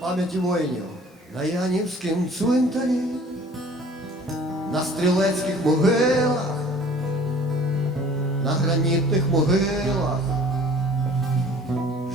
пам'яті воїнів на Янівському цвинтарі, на стрілецьких могилах, на гранітних могилах,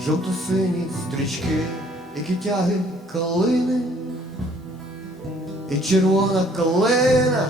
жовто-сині стрічки і китяги калини, і червона калина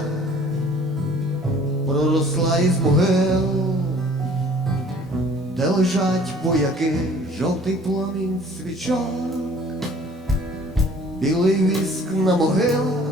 проросла із могил, де лежать бояки, жовтий пламінь свічок, білий віск на могилах,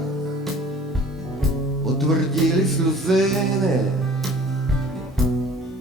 отверділі сльозини,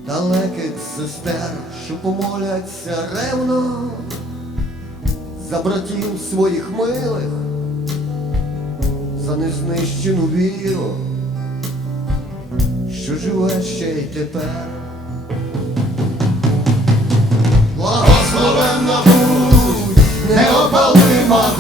далеких сестер, що помоляться ревно за братів своїх милих, за незнищену віру, що живе ще й тепер.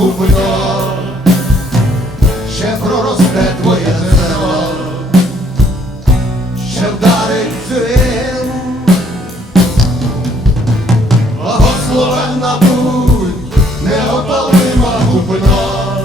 Неопалима ще проросте твоє зерно, ще вдарить дзвін. Благословенна будь неопалима губно,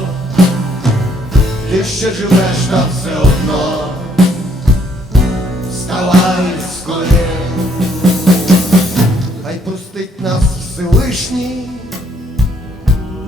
ти ще живеш там все одно, вставай з колін. Хай простить нас Всевишній,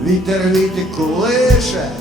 вітер віти колише,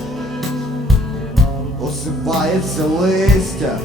осипається листя.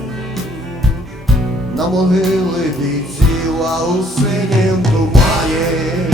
На могили бійців, а у синім тумані,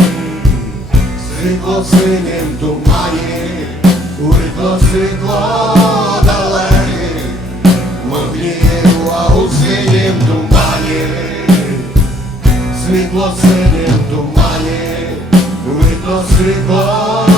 світло синім тумані, видно світло далеке, вогнів, а у синім тумані. Світло синім тумані, видно світло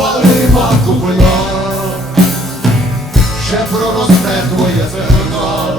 запалила купила, ще проросте твоє зерно,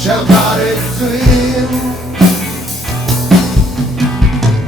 ще вдарить цим,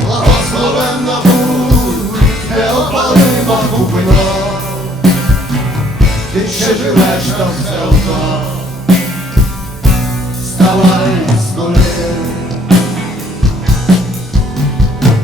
благословенна будь, не опалима купила, ти ще живеш та все одно, вставай з коли.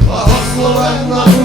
Благословенна будь,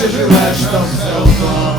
чи живеш там все одно.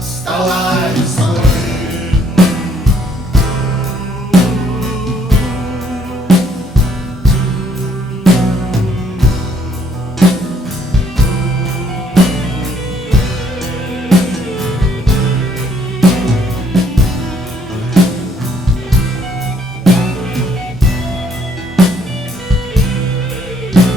Вставай.